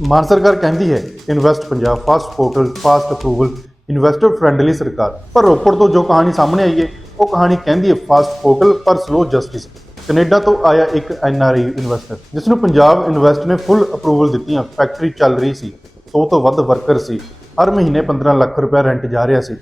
ਮਾਨ ਸਰਕਾਰ ਕਹਿੰਦੀ ਹੈ invest Punjab fast portal fast approval investor friendly ਸਰਕਾਰ। ਪਰ ਰੋਪੜ ਤੋਂ ਜੋ ਕਹਾਣੀ ਸਾਹਮਣੇ ਆਈ ਹੈ, ਉਹ ਕਹਾਣੀ ਕਹਿੰਦੀ ਹੈ ਫਾਸਟ ਪੋਰਟਲ ਪਰ ਸਲੋ ਜਸਟਿਸ ਕੈਨੇਡਾ ਤੋਂ ਆਇਆ ਇੱਕ ਐਨਆਰਆਈ ਇਨਵੈਸਟਰ ਜਿਸ ਨੂੰ ਪੰਜਾਬ ਇਨਵੈਸਟ ਨੇ ਫੁੱਲ ਅਪਰੂਵਲ ਦਿੱਤੀਆਂ ਫੈਕਟਰੀ ਚੱਲ ਰਹੀ ਸੀ 100 ਤੋਂ ਵੱਧ ਵਰਕਰ ਸੀ, ਹਰ ਮਹੀਨੇ 15 ਲੱਖ ਰੁਪਏ ਰੈਂਟ ਜਾ ਰਿਹਾ ਸੀ।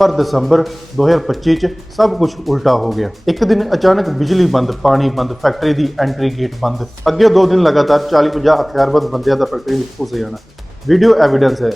ਪਰ ਦਸੰਬਰ 2025 ਚ ਸਭ ਕੁਝ ਉਲਟਾ ਹੋ ਗਿਆ। ਇੱਕ ਦਿਨ ਅਚਾਨਕ ਬਿਜਲੀ ਬੰਦ, ਪਾਣੀ ਬੰਦ, ਫੈਕਟਰੀ ਦੀ ਐਂਟਰੀ ਗੇਟ ਬੰਦ। ਅੱਗੇ ਦੋ ਦਿਨ ਲਗਾਤਾਰ 40-50 ਹਥਿਆਰਬੰਦ ਬੰਦਿਆਂ ਦਾ ਫੈਕਟਰੀ ਵਿੱਚ ਘੁਸ ਜਾਣਾ। ਵੀਡੀਓ ਐਵੀਡੈਂਸ ਹੈ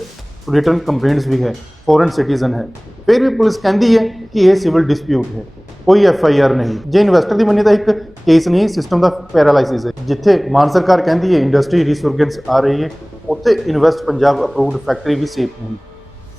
ਰਿਟਰਨ ਕੰਪਲੇਂਟਸ ਵੀ ਹੈ ਫੋਰਨ ਸਿਟੀਜ਼ਨ ਹੈ। ਫਿਰ ਵੀ ਪੁਲਿਸ ਕਹਿੰਦੀ ਹੈ ਕਿ ਇਹ ਸਿਵਲ ਡਿਸਪਿਊਟ ਹੈ। ਕੋਈ ਐਫ ਆਈ ਆਰ ਨਹੀਂ। ਜੇ ਇਨਵੈਸਟਰ ਦੀ ਮੰਨੀ ਤਾਂ ਇੱਕ ਕੇਸ ਨਹੀਂ ਸਿਸਟਮ ਦਾ ਪੈਰਾਲਾਈਸਿਸ ਹੈ। ਜਿੱਥੇ ਮਾਨ ਸਰਕਾਰ ਕਹਿੰਦੀ ਹੈ ਇੰਡਸਟਰੀ ਰੀਸਰਜੈਂਸ ਆ ਰਹੀ ਹੈ, ਉੱਥੇ ਇਨਵੈਸਟ ਪੰਜਾਬ ਅਪਰੂਵਡ ਫੈਕਟਰੀ ਵੀ ਸੇਫ ਨਹੀਂ।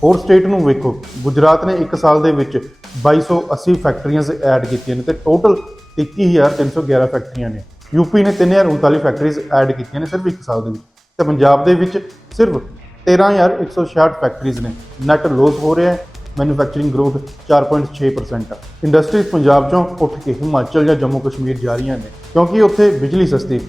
ਹੋਰ ਸਟੇਟ ਨੂੰ ਵੇਖੋ, ਗੁਜਰਾਤ ਨੇ 1 ਸਾਲ ਦੇ ਵਿੱਚ 2280 ਫੈਕਟਰੀਆਂ ਐਡ ਕੀਤੀਆਂ ਨੇ ਤੇ ਟੋਟਲ 31311 ਫੈਕਟਰੀਆਂ ਨੇ। ਯੂਪੀ ਨੇ 3039 ਫੈਕਟਰੀਜ਼ ਐਡ ਕੀਤੀਆਂ ਨੇ ਸਿਰਫ 1 ਸਾਲ ਦੇ ਵਿੱਚ ਤੇ ਪੰਜਾਬ ਦੇ ਵਿੱਚ ਸਿਰਫ 13166 ਫੈਕਟਰੀਜ਼ ਨੇ। ਨੈਟ ਲੋਸ ਹੋ ਰਿਹਾ ਹੈ, ਮੈਨੂਫੈਕਚਰਿੰਗ ਗਰੋਥ 4.6% ਆ ਇੰਡਸਟਰੀਜ਼ ਪੰਜਾਬ ਚੋਂ ਉੱਠ ਕੇ ਹਿਮਾਚਲ ਜਾਂ ਜੰਮੂ ਕਸ਼ਮੀਰ ਜਾ ਰਹੀਆਂ ਨੇ, ਕਿਉਂਕਿ ਉੱਥੇ ਬਿਜਲੀ ਸਸਤੀ,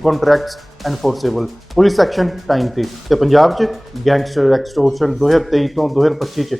contracts enforceable police action time ਤੇ। ਤੇ ਪੰਜਾਬ 'ਚ ਗੈਂਗਸਟਰ ਐਕਸਟੋਰਸ਼ਨ 2023 ਤੋਂ 2025 'ਚ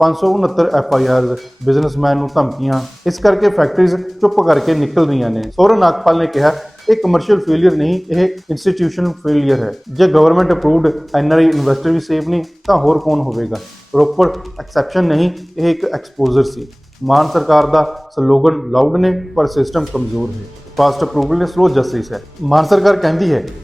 569 ਐਫ ਆਈ ਆਰਜ਼ ਬਿਜ਼ਨਸਮੈਨ ਨੂੰ ਧਮਕੀਆਂ। ਇਸ ਕਰਕੇ ਫੈਕਟਰੀਜ਼ ਚੁੱਪ ਕਰਕੇ ਨਿਕਲ ਰਹੀਆਂ ਨੇ। ਸੋਰਨ ਨਾਗਪਾਲ ਨੇ ਕਿਹਾ, ਇਹ ਕਮਰਸ਼ੀਅਲ ਫੇਲਿਅਰ ਨਹੀਂ, ਇਹ ਇੰਸਟੀਟਿਊਸ਼ਨਲ ਫੇਲਿਅਰ ਹੈ। ਜੇ ਗਵਰਨਮੈਂਟ ਅਪਰੂਵਡ ਐਨਆਰਆਈ ਇਨਵੈਸਟਰ ਵੀ ਸੇਫ ਨਹੀਂ ਤਾਂ ਹੋਰ ਕੌਣ ਹੋਵੇਗਾ? ਰੋਪੜ ਐਕਸੈਪਸ਼ਨ ਨਹੀਂ, ਇਹ ਇੱਕ ਐਕਸਪੋਜ਼ਰ ਸੀ। ਮਾਨ ਸਰਕਾਰ ਦਾ ਸਲੋਗਨ ਲਾਊਡ ਨੇ, ਪਰ ਸਿਸਟਮ ਕਮਜ਼ੋਰ ਹੈ। ਫਾਸਟ ਅਪਰੂਵਲ ਨੇ ਸਲੋ ਜਸਟਿਸ ਹੈ। ਮਾਨ ਸਰਕਾਰ ਕਹਿੰਦੀ ਹੈ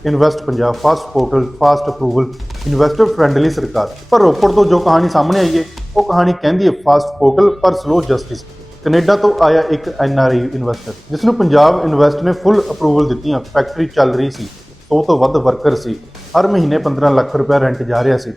invest Punjab fast portal fast approval investor friendly ਸਰਕਾਰ। ਪਰ ਰੋਪੜ ਤੋਂ ਜੋ ਕਹਾਣੀ ਸਾਹਮਣੇ ਆਈ ਹੈ ਉਹ ਕਹਾਣੀ ਕਹਿੰਦੀ ਹੈ, ਫਾਸਟ ਪੋਰਟਲ ਪਰ ਸਲੋ ਜਸਟਿਸ ਕੈਨੇਡਾ ਤੋਂ ਆਇਆ ਇੱਕ ਐਨਆਰਆਈ ਇਨਵੈਸਟਰ ਜਿਸ ਨੂੰ ਪੰਜਾਬ ਇਨਵੈਸਟ ਨੇ ਫੁੱਲ ਅਪਰੂਵਲ ਦਿੱਤੀਆਂ ਫੈਕਟਰੀ ਚੱਲ ਰਹੀ ਸੀ 100 ਤੋਂ ਵੱਧ ਵਰਕਰ ਸੀ, ਹਰ ਮਹੀਨੇ 15 ਲੱਖ ਰੁਪਏ ਰੈਂਟ ਜਾ ਰਿਹਾ ਸੀ।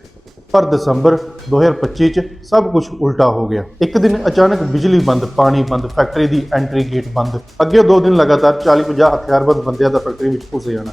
ਪਰ ਦਸੰਬਰ 2025 ਚ ਸਭ ਕੁਝ ਉਲਟਾ ਹੋ ਗਿਆ। ਇੱਕ ਦਿਨ ਅਚਾਨਕ ਬਿਜਲੀ ਬੰਦ, ਪਾਣੀ ਬੰਦ ਫੈਕਟਰੀ ਦੀ ਐਂਟਰੀ ਗੇਟ ਬੰਦ। ਅੱਗੇ ਦੋ ਦਿਨ ਲਗਾਤਾਰ 40-50 ਹਥਿਆਰਬੰਦ ਬੰਦਿਆਂ ਦਾ ਫੈਕਟਰੀ ਵਿੱਚ ਘੁਸ ਜਾਣਾ।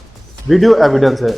ਵੀਡੀਓ ਐਵੀਡੈਂਸ ਹੈ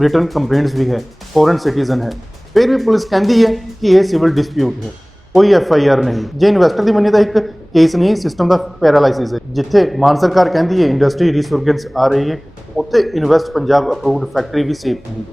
ਰਿਟਰਨ ਕੰਪਲੇਂਟਸ ਵੀ ਹੈ ਫੋਰਨ ਸਿਟੀਜ਼ਨ ਹੈ। ਫਿਰ ਵੀ ਪੁਲਿਸ ਕਹਿੰਦੀ ਹੈ ਕਿ ਇਹ ਸਿਵਲ ਡਿਸਪਿਊਟ ਹੈ। ਕੋਈ ਐਫ ਆਈ ਆਰ ਨਹੀਂ। ਜੇ ਇਨਵੈਸਟਰ ਦੀ ਮੰਨੀ ਤਾਂ ਇੱਕ ਕੇਸ ਨਹੀਂ ਸਿਸਟਮ ਦਾ ਪੈਰਾਲਾਈਸਿਸ ਹੈ। ਜਿੱਥੇ ਮਾਨ ਸਰਕਾਰ ਕਹਿੰਦੀ ਹੈ ਇੰਡਸਟਰੀ ਰੀਸਰਜੈਂਸ ਆ ਰਹੀ ਹੈ, ਉੱਥੇ ਇਨਵੈਸਟ ਪੰਜਾਬ ਅਪਰੂਵਡ ਫੈਕਟਰੀ ਵੀ ਸੇਫ ਨਹੀਂ।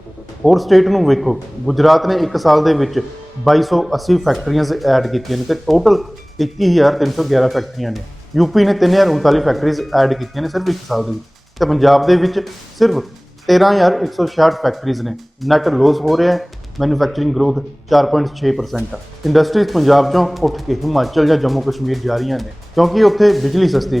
ਹੋਰ ਸਟੇਟ ਨੂੰ ਵੇਖੋ। ਗੁਜਰਾਤ ਨੇ 1 ਸਾਲ ਦੇ ਵਿੱਚ 2280 ਫੈਕਟਰੀਆਂ ਐਡ ਕੀਤੀਆਂ ਨੇ ਤੇ ਟੋਟਲ 31311 ਫੈਕਟਰੀਆਂ ਨੇ। ਯੂਪੀ ਨੇ 3039 ਫੈਕਟਰੀਜ਼ ਐਡ ਕੀਤੀਆਂ ਨੇ ਸਿਰਫ 1 ਸਾਲ ਦੇ ਵਿੱਚ। ਤੇ ਪੰਜਾਬ ਦੇ ਵਿੱਚ ਸਿਰਫ 13166 ਫੈਕਟਰੀਜ਼ ਨੇ। ਨੈਟ ਲੋਸ ਹੋ ਰਿਹਾ ਹੈ। ਮੈਨੂਫੈਕਚਰਿੰਗ ਗਰੋਥ 4.6% ਆ। ਇੰਡਸਟਰੀਜ਼ ਪੰਜਾਬ ਚੋਂ ਉੱਠ ਕੇ ਹਿਮਾਚਲ ਜਾਂ ਜੰਮੂ ਕਸ਼ਮੀਰ ਜਾ ਰਹੀਆਂ ਨੇ, ਕਿਉਂਕਿ ਉੱਥੇ ਬਿਜਲੀ ਸਸਤੀ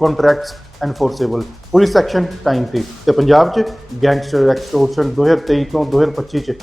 contracts enforceable police action time ਤੇ। ਤੇ ਪੰਜਾਬ 'ਚ ਗੈਂਗਸਟਰ ਐਕਸਟੋਰਸ਼ਨ 2023 ਤੋਂ 2025 'ਚ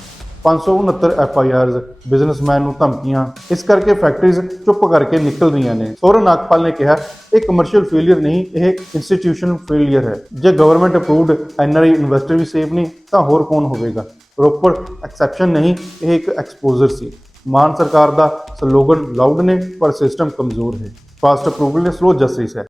569 ਐਫ ਆਈ ਆਰਜ਼ ਬਿਜ਼ਨਸਮੈਨ ਨੂੰ ਧਮਕੀਆਂ। ਇਸ ਕਰਕੇ ਫੈਕਟਰੀਜ਼ ਚੁੱਪ ਕਰਕੇ ਨਿਕਲ ਰਹੀਆਂ ਨੇ। ਸੋਰਨ ਨਾਗਪਾਲ ਨੇ ਕਿਹਾ, ਇਹ ਕਮਰਸ਼ੀਅਲ ਫੇਲਿਅਰ ਨਹੀਂ, ਇਹ ਇੰਸਟੀਟਿਊਸ਼ਨਲ ਫੇਲਿਅਰ ਹੈ। ਜੇ ਗਵਰਨਮੈਂਟ ਅਪਰੂਵਡ ਐਨਆਰਆਈ ਇਨਵੈਸਟਰ ਵੀ ਸੇਫ ਨਹੀਂ ਤਾਂ ਹੋਰ ਕੌਣ ਹੋਵੇਗਾ? ਰੋਪੜ ਐਕਸੈਪਸ਼ਨ ਨਹੀਂ, ਇਹ ਇੱਕ ਐਕਸਪੋਜ਼ਰ ਸੀ। ਮਾਨ ਸਰਕਾਰ ਦਾ ਸਲੋਗਨ ਲਾਊਡ ਨੇ, ਪਰ ਸਿਸਟਮ ਕਮਜ਼ੋਰ ਹੈ। ਫਾਸਟ ਅਪਰੂਵਲ ਨੇ ਸਲੋ ਜਸਟਿਸ ਹੈ।